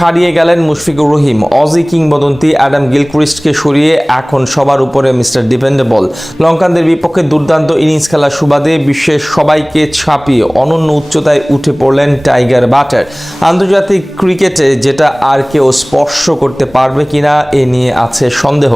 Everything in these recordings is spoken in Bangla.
হারিয়ে গেলেন মুশফিকুর রহিম। অজি কিংবদন্তি অ্যাডাম গিলক্রিস্টকে সরিয়ে এখন সবার উপরে মিস্টার ডিপেন্ডেবল। লঙ্কানদের বিপক্ষে দুর্দান্ত ইনিংস খেলার সুবাদে বিশ্বের সবাইকে ছাপিয়ে অনন্য উচ্চতায় উঠে পড়লেন টাইগার বাটার। আন্তর্জাতিক ক্রিকেটে যেটা আর কেউ স্পর্শ করতে পারবে কিনা এ নিয়ে আছে সন্দেহ।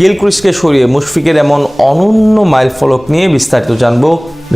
গিলক্রিস্টকে সরিয়ে মুশফিকের এমন অনন্য মাইলফলক নিয়ে বিস্তারিত জানব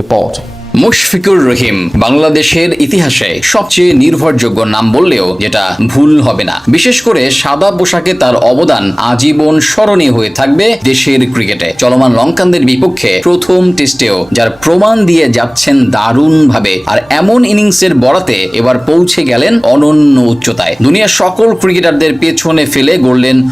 রিপোর্ট। মুশফিকুর রহিম বাংলাদেশের ইতিহাসে সবচেয়ে নির্ভরযোগ্য নাম বললেও যেটা ভুল হবে না। বিশেষ করে সাদা পোশাকে তার অবদান আজীবন স্মরণীয় হয়ে থাকবে দেশের ক্রিকেটে। চলমান লঙ্কানদের বিপক্ষে প্রথম টেস্টেও যার প্রমাণ দিয়ে যাচ্ছেন দারুণভাবে, আর এমন ইনিংসের বরাতে এবার পৌঁছে গেলেন অনন্য উচ্চতায়। দুনিয়ার সকল ক্রিকেটারদের পেছনে ফেলে গড়লেন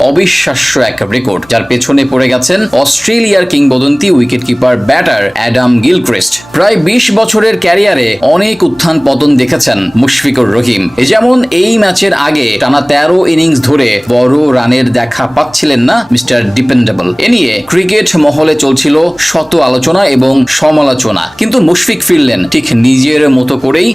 অবিশ্বাস্য এক রেকর্ড, যার পেছনে পড়ে গেছেন অস্ট্রেলিয়ার কিংবদন্তি উইকেটকিপার ব্যাটার অ্যাডাম গিলক্রিস্ট। প্রায় বিশ বছরের ক্যারিয়ারে অনেক উত্থান পতন দেখেছেন মুশফিকুর রহিম। যেমন এই ম্যাচের আগে টানা তেরো ইনিংস ধরে বড় রানের দেখা পাচ্ছিলেন না মিস্টার ডিপেন্ডেবল। এ নিয়ে ক্রিকেট মহলে চলছিল শত আলোচনা এবং সমালোচনা। কিন্তু মুশফিক ফিরলেন, ঠিক নিজের মতো করেই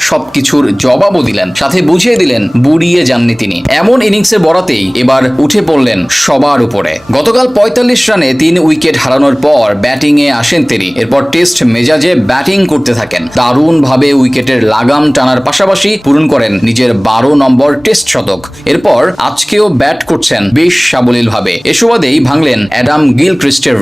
সবকিছুর জবাবও দিলেন। সাথে বুঝিয়ে দিলেন, বুড়িয়ে যাননি তিনি। এমন ইনিংসের বরাতেই এবার উঠে পড়লেন সবার উপরে। গতকাল পঁয়তাল্লিশ রানে তিন উইকেট হারানোর পর ব্যাটিং এ আসেন তিনি। এরপর টেস্ট মেজাজে ব্যাটিং করতে থাকেন। দারুণ ভাবে উইকেটের লাগাম টানার পাশাপাশি পূরণ করেন নিজের বারো নম্বর টেস্ট শতক। এরপর আজকেও ব্যাট করছেন বেশ সাবলীল ভাবে এ সুবাদেই ভাঙলেন অ্যাডাম গিল ক্রিস্টের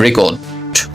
রেকর্ড।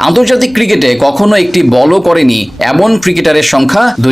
আন্তর্জাতিক ক্রিকেটে কখনো একটি বলও করেনি এমন ক্রিকেটারের সংখ্যা দু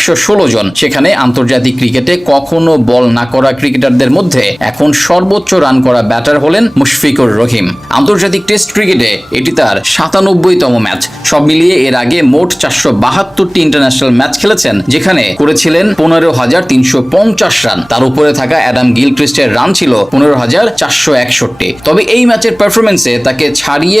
জন। সেখানে আন্তর্জাতিক ক্রিকেটে কখনো বল না করা ক্রিকেটারদের মধ্যে এখন সর্বোচ্চ রান করা ব্যাটার হলেন মুশফিকুর রহিম। আন্তর্জাতিক টেস্ট ক্রিকেটে এটি তার সাতানব্বইতম ম্যাচ। সব মিলিয়ে এর আগে মোট চারশো বাহাত্তরটি ইন্টারন্যাশনাল ম্যাচ খেলেছেন, যেখানে করেছিলেন পনেরো হাজার তিনশো পঞ্চাশ রান। তার উপরে থাকা অ্যাডাম গিলক্রিস্টের রান ছিল পনেরো হাজার চারশো একষট্টি। তবে এই ম্যাচের পারফরমেন্সে তাকে ছাড়িয়ে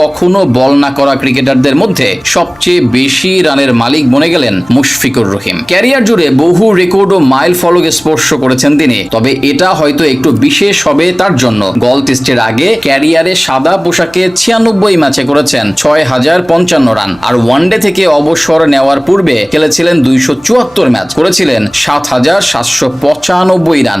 কখনো বল না করা ক্রিকেটারদের মধ্যে সবচেয়ে বেশি রানের মালিক বনে গেলেন মুশফিকুর রহিম। ক্যারিয়ার জুড়ে বহু রেকর্ড ও মাইল ফলক স্পর্শ করেছেন তিনি, তবে এটা হয়তো একটু বিশেষ হবে তার জন্য। গল টেস্টের আগে ক্যারিয়ারে সাদা পোশাকে ছিয়ানব্বই ম্যাচে করেছেন ছয় হাজার পঞ্চান্ন রান, আর ওয়ানডে থেকে অবসর নেওয়ার পূর্বে খেলেছিলেন দুইশো চুয়াত্তর ম্যাচ। করেছিলেন সাত হাজার সাতশো পঁচানব্বই রান।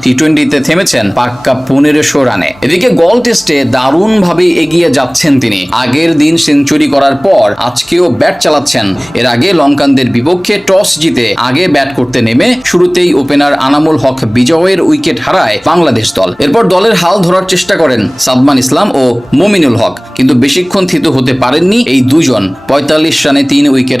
টি টোয়েন্টিতে থেমেছেন পাক্কা পনেরোশো রানে। এদিকে গল টেস্টে দারুণভাবে এগিয়ে যাচ্ছেন তিনি। আগের দিন সেঞ্চুরি করার পর আজকেও ব্যাট চালাচ্ছেন। এর আগে লঙ্কানদের বিপক্ষে টস জিতে আগে ব্যাট করতে নেমে শুরুতেই ওপেনার আনামুল হক বিজয়ের উইকেট হারায় বাংলাদেশ দল। এরপর দলের হাল ধরার চেষ্টা করেন সাদমান ইসলাম ও মমিনুল হক, কিন্তু বেশিক্ষণ থিত হতে পারেননি এই দুজন। পঁয়তাল্লিশ রানে তিন উইকেট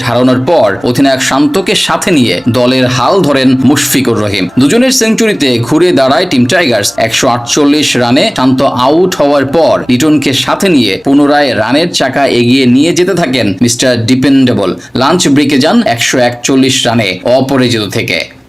হারানোর পর অধিনায়ক শান্তকে সাথে নিয়ে দলের হাল ধরেন মুশফিকুর রহিম। দুজনের সেঞ্চুরিতে ঘুরে দাঁড়ায় টিম টাইগার্স। একশো আটচল্লিশ রানে শান্ত আউট হওয়ার পর লিটনকে সাথে নিয়ে পুনরায় রানের চাকা এগিয়ে নিয়ে যেতে থাকেন মিস্টার ডিপেন্ডেবল। লাঞ্চ ব্রেকে যান একশো একচল্লিশ রানে অপরাজিত থেকে।